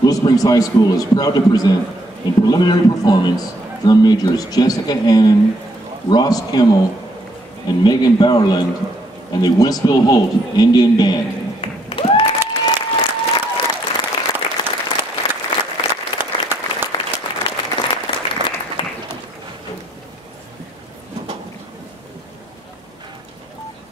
Blue Springs High School is proud to present in preliminary performance drum majors Jessica Annan, Ross Kimmel, and Megan Bowerland and the Wentzville Holt Indian Band.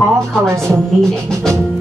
All colors have meaning.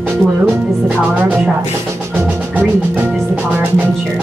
Is the color of trust. Green is the color of nature.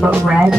But red,